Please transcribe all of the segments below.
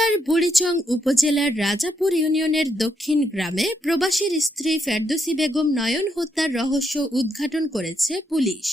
কুমিল্লার বুড়িচং উপজেলার রাজাপুর ইউনিয়নের দক্ষিণ গ্রামে প্রবাসীর স্ত্রী ফেরদৌসী বেগম নয়ন হত্যার রহস্য উদ্ঘাটন করেছে পুলিশ।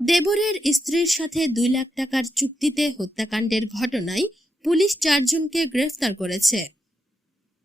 দেবরের স্ত্রীর সাথে দুই লাখ টাকার চুক্তিতে হত্যাকাণ্ডের ঘটনায় পুলিশ চারজনকে গ্রেফতার করেছে।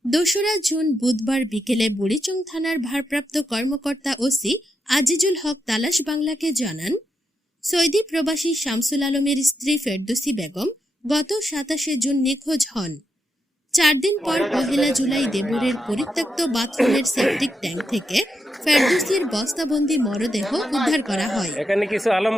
দোসরা জুন বুধবার বিকেলে বুড়িচং থানার ভারপ্রাপ্ত কর্মকর্তা ওসি আজিজুল হক তালাশ বাংলাকে জানান, সৌদি প্রবাসী শামসুল আলমের স্ত্রী ফেরদৌসী বেগম গত সাতাশে জুন নিখোঁজ হন। চার দিন পর পহেলা জুলাই দেবরের পরিত্যক্ত বাথরুমের সেপটিক ট্যাঙ্ক থেকে ফেরদৌসির বস্তাবন্দি মরদেহ উদ্ধার করা হয়।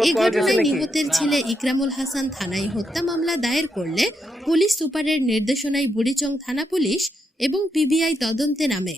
এই ঘটনায় নিহতের ছেলে ইকরামুল হাসান থানায় হত্যা মামলা দায়ের করলে পুলিশ সুপারের নির্দেশনায় বুড়িচং থানা পুলিশ এবং পিবিআই তদন্তে নামে।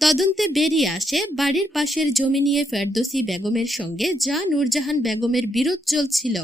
তদন্তে বেরিয়ে আসে বাড়ির পাশের জমি নিয়ে ফেরদৌসী বেগমের সঙ্গে যা নূরজাহান বেগমের বিরোধ চলছিল।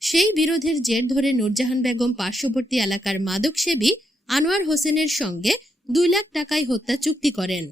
সেই বিরোধের জের ধরে নূরজাহান বেগম পার্শ্ববর্তী এলাকার মাদকসেবী আনোয়ার হোসেনের সঙ্গে দুই লাখ টাকায় হত্যা চুক্তি করেন।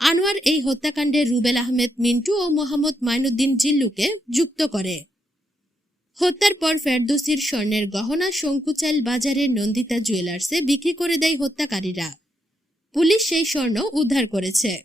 আনোয়ার এই হত্যাকাণ্ডে রুবেল আহমেদ, মিন্টু ও মোহাম্মদ মাইনুদ্দিন জিল্লুকে যুক্ত করে। হত্যার পর ফেরদৌসির স্বর্ণের গহনা শঙ্কুচাইল বাজারের নন্দিতা জুয়েলার্সে বিক্রি করে দেয় হত্যাকারীরা। পুলিশ সেই স্বর্ণ উদ্ধার করেছে।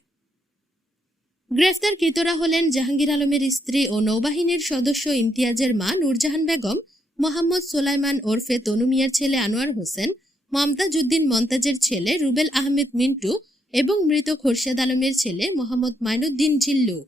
গ্রেফতারকৃতরা হলেন জাহাঙ্গীর আলমের স্ত্রী ও নৌবাহিনীর সদস্য ইমতিয়াজের মা নূরজাহান বেগম, মোহাম্মদ সোলাইমান ওরফে তনু মিয়ার ছেলে আনোয়ার হোসেন মমতাজ উদ্দিন মন্তাজের ছেলে রুবেল আহমেদ মিন্টু এবং মৃত খোরশেদ আলমের ছেলে মোহাম্মদ মাইনুদ্দিন জিল্লু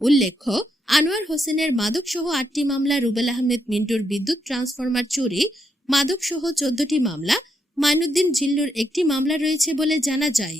উল্লেখ্য, আনোয়ার হোসেনের মাদকসহ আটটি মামলা, রুবেল আহমেদ মিন্টুর বিদ্যুৎ ট্রান্সফরমার চুরি, মাদকসহ চোদ্দটি মামলা, মাইনুদ্দিন জিল্লুর একটি মামলা রয়েছে বলে জানা যায়।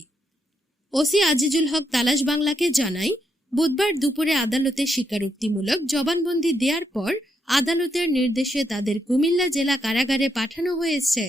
ওসি আজিজুল হক তালাশ বাংলাকে জানাই বুধবার দুপুরে আদালতে স্বীকারোক্তিমূলক জবানবন্দি দেওয়ার পর আদালতের নির্দেশে তাদের কুমিল্লা জেলা কারাগারে পাঠানো হয়েছে।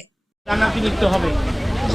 হবে।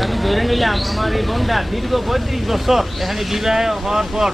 আমি ধরে নিলাম, আমার এই বোনটা দীর্ঘ পঁয়ত্রিশ বছর এখানে বিবাহ হওয়ার পর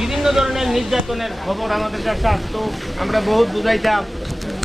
বিভিন্ন ধরনের নির্যাতনের খবর আমাদের কাছে আসতো। আমরা বহুত বুঝাইতাম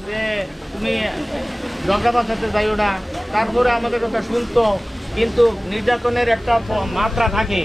যে তুমি ঝগড়া বাঁচাতে যাইও না। তারপরে আমাদের কথা শুনতো, কিন্তু নির্যাতনের একটা মাত্রা থাকে।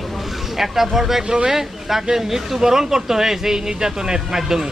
একটা পর্যায়ক্রমে তাকে মৃত্যুবরণ করতে হয়েছে এই নির্যাতনের মাধ্যমে।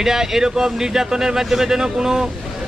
এটা এরকম নির্যাতনের মাধ্যমে যেন কোনো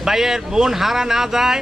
ভাইয়ের বোন হারা না যায়,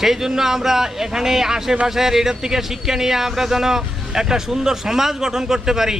সেই জন্য আমরা এখানে আশেপাশের এটার থেকে শিক্ষা নিয়ে আমরা যেন একটা সুন্দর সমাজ গঠন করতে পারি।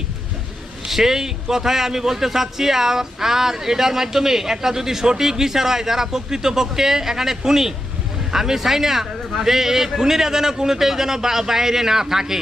সেই কথাই আমি বলতে চাচ্ছি, আর আর এটার মাধ্যমে একটা যদি সঠিক বিচার হয়, যারা প্রকৃতপক্ষে এখানে খুনি, আমি চাই না যে এই খুনিরা যেন কোনোতেই যেন বাইরে না থাকে।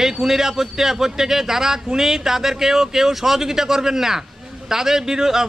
এই খুনিরা প্রত্যেক প্রত্যেকে যারা খুনি তাদেরকেও কেউ সহযোগিতা করবেন না। তাদের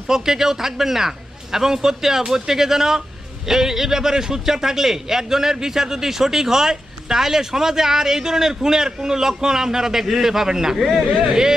পক্ষে কেউ থাকবেন না। এবং প্রত্যেক প্রত্যেকে যেন এই এই ব্যাপারে সুচ্চার থাকলে একজনের বিচার যদি সঠিক হয় তাহলে সমাজে আর এই ধরনের খুনের কোনো লক্ষণ আপনারা দেখতে পাবেন না।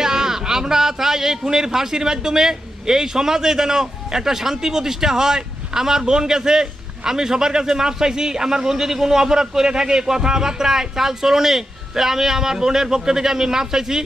আ- আমরা চাই এই খুনের ফাঁসির মাধ্যমে এই সমাজে যেন একটা শান্তি প্রতিষ্ঠা হয়। আমার বোন গেছে আমি সবার কাছে মাপ চাইছি। আমার বোন যদি কোনো অপরাধ করে থাকে কথাবার্তায় চাল চলনে আমি আমার বোনের পক্ষ থেকে আমি মাপ চাইছি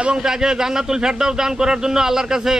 এবং তাকে জান্নাতুল ফেরদাও দান করার জন্য আল্লাহর কাছে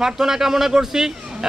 প্রার্থনা কামনা করছি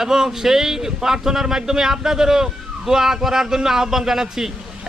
এবং সেই প্রার্থনার মাধ্যমে আপনাদেরও দোয়া করার জন্য আহ্বান জানাচ্ছি।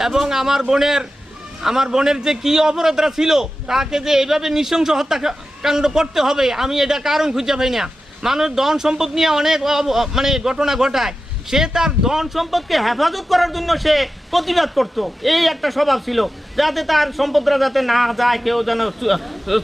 এবং আমার বোনের আমার বোনের যে কি অপরাধরা ছিল, তাকে যে এইভাবে নৃশংস হত্যাকাণ্ড করতে হবে, আমি এটা কারণ খুঁজে পাই না। মানুষ ধন সম্পদ নিয়ে অনেক মানে ঘটনা ঘটায়। সে তার ধন সম্পদকে হেফাজত করার জন্য সে প্রতিবাদ করত। এই একটা স্বভাব ছিল, যাতে তার সম্পদরা যাতে না যায়, কেউ যেন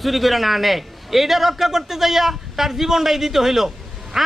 চুরি করে না নেয়। এইটা রক্ষা করতে যাইয়া তার জীবনটাই দিতে হইল।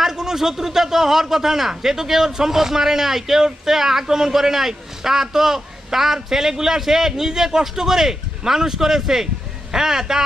আর কোনো শত্রুতা তো হওয়ার কথা না। সে তো কেউ সম্পদ মারে নাই, কেউ আক্রমণ করে নাই। তার তো তার ছেলেগুলা সে নিজে কষ্ট করে মানুষ করেছে। হ্যাঁ তা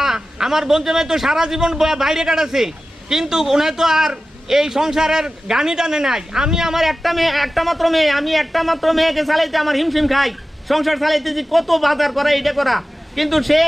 আমার জামাই তো সারা জীবন বাইরে কাটাছে। কিন্তু উনি তো আর এই সংসারের গানি টানে নাই। আমি আমার একটা মেয়ে, একটা মাত্র মেয়ে, আমি একটা মাত্র মেয়েকে চালাইতে আমার হিমশিম খাই। সংসার চালাইতে যে কত বাজার করা এটা করা। কিন্তু সে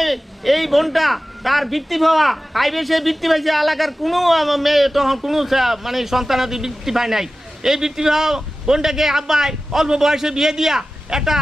এই বোনটা, তার বৃত্তি পাওয়া পাইবে সে বৃত্তি পাইছে এলাকার কোনো মেয়ে তখন কোনো মানে সন্তানাদি বৃত্তি পায় নাই। এই বৃত্তি পাওয়া বোনটাকে আব্বাই অল্প বয়সে বিয়ে দিয়া একটা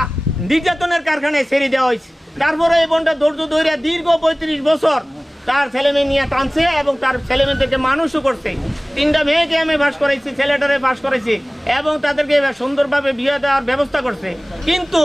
নির্যাতনের কারখানায় ছেড়ে দেওয়া হয়েছে। তারপরে এই বোনটা ধৈর্য ধরে দীর্ঘ পঁয়ত্রিশ বছর তার ছেলে মেয়ে নিয়ে টানছে এবং তার ছেলে মেয়েদেরকে মানুষও করছে। তিনটা মেয়েকে আমি পাশ করাইছি, ছেলেটারে পাশ করাইছি এবং তাদেরকে সুন্দরভাবে বিয়ে দেওয়ার ব্যবস্থা করছে। কিন্তু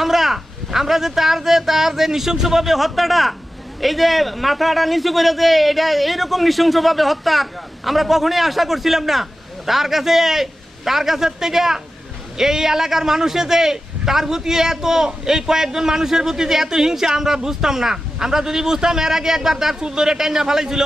আমরা আমরা যে তার যে তার যে নৃশংসভাবে হত্যাটা, এই যে মাথাটা নিচু করে যে এটা এইরকম নৃশংসভাবে হত্যার, আমরা কখনোই আশা করছিলাম না। তার কাছে, তার কাছের থেকে এই এলাকার মানুষের যে তার প্রতি এত, এই কয়েকজন মানুষের প্রতি যে এত হিংসা আমরা বুঝতাম না। আমরা যদি বুঝতাম, এর আগে একবার তার চুল ধরে টাইনা ফেলাইছিল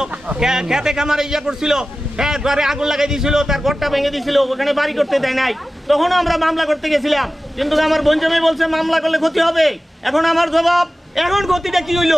খেতে খামারে ইয়া করছিল হ্যাঁ ঘরে আগুন লাগাই দিয়েছিল তার ঘরটা ভেঙে দিয়েছিল ওখানে বাড়ি করতে দেয় নাই। তখনও আমরা মামলা করতে গেছিলাম। কিন্তু আমার বঞ্জমে বলছে, মামলা করলে ক্ষতি হবে। এখন আমার জবাব, এখন ক্ষতিটা কি হইল?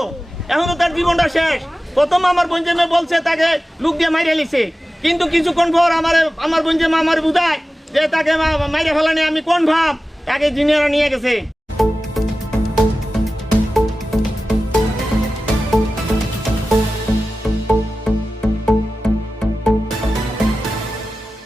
এখন তো তার জীবনটা শেষ। প্রথম আমার বঞ্জমে বলছে, তাকে লুক দিয়ে মাইরে লিছে কিন্তু কিছুক্ষণ পর আমার আমার বঞ্জমা আমার বুঝায় যে তাকে মাইরে ফেলানি আমি কোন ভাব? তাকে জুনিয়র নিয়ে গেছে।